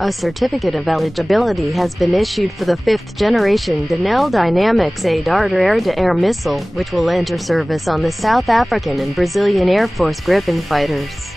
A certificate of eligibility has been issued for the fifth-generation Denel Dynamics A Darter air-to-air missile, which will enter service on the South African and Brazilian Air Force Gripen fighters.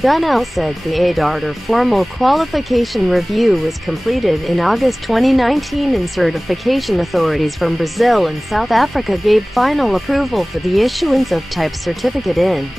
Denel said the A Darter formal qualification review was completed in August 2019 and certification authorities from Brazil and South Africa gave final approval for the issuance of type certificate in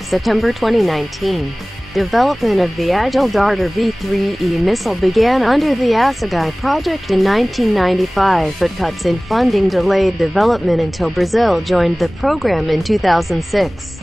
September 2019. Development of the Agile Darter V-3E missile began under the Assegai project in 1995 but cuts in funding delayed development until Brazil joined the program in 2006.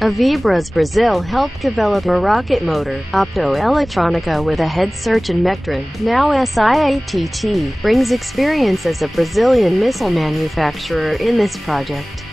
Avibras Brazil helped develop a rocket motor, Opto Eletronica with a head search and Mectron, now SIATT, brings experience as a Brazilian missile manufacturer in this project.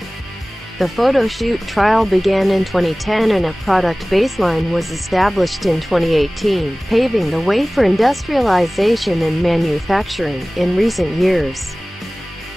The photo shoot trial began in 2010 and a product baseline was established in 2018, paving the way for industrialization and manufacturing. In recent years,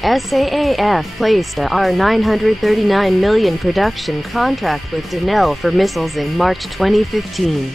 SAAF placed a R939 million production contract with Denel for missiles in March 2015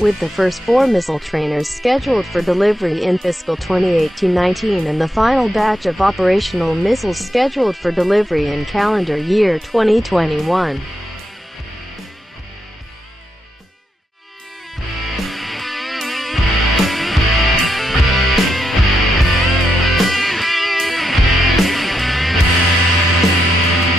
with the first four missile trainers scheduled for delivery in fiscal 2018-19 and the final batch of operational missiles scheduled for delivery in calendar year 2021.